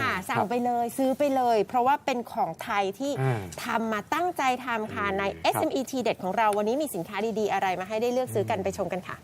ค่ะอ่าสั่คงรับไปเลยซื้อไปเลย เพราะว่าเป็นของไทยที่อ่าทำมาตั้งใจทำค่ะ ในครับ SME ทีเด็ดของเราวันนี้มีสินค้าดีๆ อะไรมาให้ได้เลือกซื้อกันไปชมกันค่ะ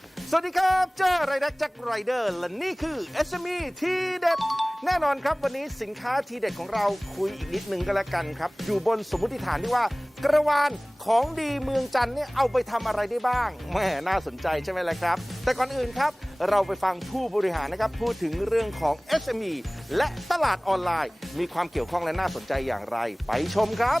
สวัสดีครับ เจ้าไรดักแจ็คไรเดอร์และนี่คือ SME ทีเด็ด แน่นอนครับวันนี้สินค้าทีเด็ดของเราคุยอีกนิดนึงก็แล้วกันครับ อยู่บนสมมติฐานที่ว่ากระวานของดีเมืองจันทร์เนี่ยเอาไปทำอะไรได้บ้างแหม่น่าสนใจใช่ไหมล่ะครับ แต่ก่อนอื่นครับ เราไปฟังผู้บริหารนะครับ พูดถึงเรื่องของ SME และตลาดออนไลน์ มีความเกี่ยวข้องและน่าสนใจอย่างไร ไปชมครับ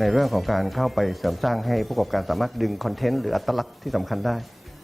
ในเรื่องของการเข้าไปเสริมสร้างให้ผู้ประกอบการสามารถดึงคอนเทนต์หรืออัตลักษณ์ที่สำคัญได้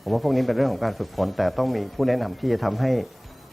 ผมว่าพวกนี้เป็นเรื่องของการฝึกฝนแต่ต้องมีผู้แนะนำที่จะทำให้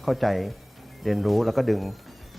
เข้าใจเรียนรู้แล้วก็ดึง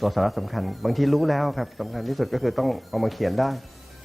ตัวสาระสำคัญ บางทีรู้แล้วครับสำคัญที่สุดก็คือต้องเอามาเขียนได้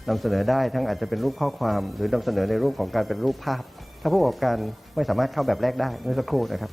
นำเสนอได้ทั้งอาจจะเป็นรูปข้อความ หรือนำเสนอในรูปของการเป็นรูปภาพ ถ้าผู้ประกอบการไม่สามารถเข้าแบบแรกได้เมื่อสักครู่นะครับ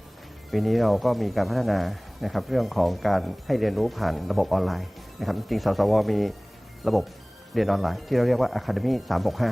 ปีนี้เราก็มีการพัฒนานะครับเรื่องของการให้เรียนรู้ผ่านระบบออนไลน์นะครับจริงสสวมีระบบเรียนออนไลน์ ที่เราเรียกว่า Academy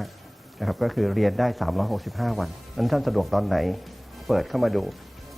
365นะครับก็คือเรียนได้ 365 วัน นั้นท่านสะดวกตอนไหน เปิดเข้ามาดู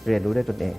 เรียนรู้ได้ตนเอง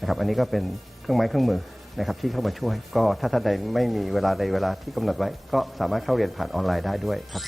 นะครับอันนี้ก็เป็นเครื่องไม้เครื่องมือนะครับที่เข้ามาช่วย ก็ถ้าท่านใดไม่มีเวลาใดเวลาที่กำหนดไว้ ก็สามารถเข้าเรียนผ่านออนไลน์ได้ด้วยครับ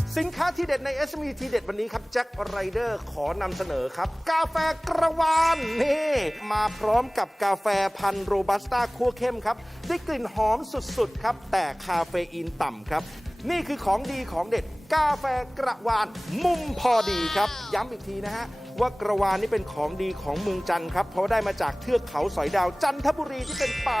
สินค้าที่เด็ดใน SME ทีเด็ดวันนี้ครับแจ็คไรเดอร์ขอนำเสนอครับ กาแฟกระวานนี่ มาพร้อมกับกาแฟพันโรบัสต้าคั่วเข้มครับ ได้กลิ่นหอมสุดๆ ครับ แต่คาเฟอีนต่ำครับ นี่คือของดีของเด็ด กาแฟกระวานมุมพอดีครับ ย้ำอีกทีนะฮะ ว่ากระวานนี่เป็นของดีของเมืองจันทร์ครับ เพราะว่าได้มาจากเทือกเขาสอยดาวจันทบุรีที่เป็นป่า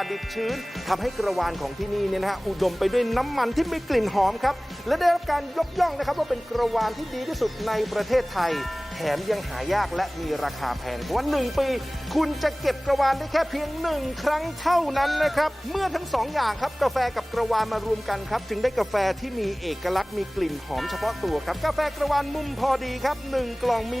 ดิบชื้นทำให้กระวานของที่นี่เนี่ยนะฮะอุดมไปด้วยน้ำมันที่มีกลิ่นหอมครับและได้รับการยกย่องนะครับว่าเป็นกระวานที่ดีที่สุดในประเทศไทย ถมยังหายากและมีราคาแพงเพราะว่า 1 ปี คุณจะเก็บกระวานได้แค่เพียง 1 ครั้งเท่านั้นนะครับ เมื่อทั้งสองอย่างครับ กาแฟกับกระวานมารวมกันครับ จึงได้กาแฟที่มีเอกลักษณ์มีกลิ่นหอมเฉพาะตัวครับ กาแฟกระวานมุมพอดีครับ 1 กล่องมี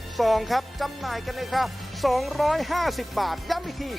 6 ซองครับจำหน่ายกันนะครับ 250 บาท ย้ำอีกที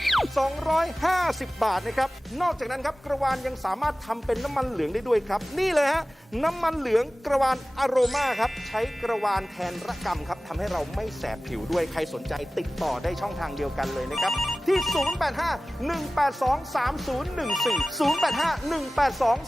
250 บาทนะครับ นอกจากนั้นครับกระวานยังสามารถทำเป็นน้ำมันเหลืองได้ด้วยครับ นี่เลยฮะน้ำมันเหลืองกระวานอโรมาครับใช้กระวานแทนระกำครับทำให้เราไม่แสบผิวด้วยใครสนใจติดต่อได้ช่องทางเดียวกันเลยนะครับ ที่ 085 182 3014 085 182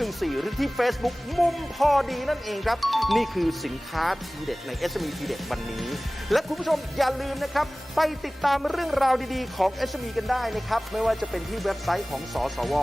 3014 หรือที่ Facebook มุมพอดีนั่นเองครับ นี่คือสินค้าทีเด็ดใน SME ทีเด็ดวันนี้ และคุณผู้ชมอย่าลืมนะครับ ไปติดตามเรื่องราวดีๆของ SME กันได้นะครับ ไม่ว่าจะเป็นที่เว็บไซต์ของสสว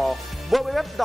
www.sme.go.th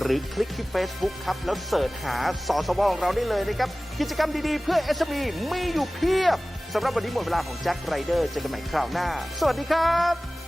หรือคลิกที่ Facebook ครับ แล้วเสิร์ชหาสสวของเราได้เลยนะครับ กิจกรรมดีๆ เพื่อ SME มีอยู่เพียบ สำหรับวันนี้หมดเวลาของแจ็คไรเดอร์เจอกันใหม่คราวหน้า สวัสดีครับ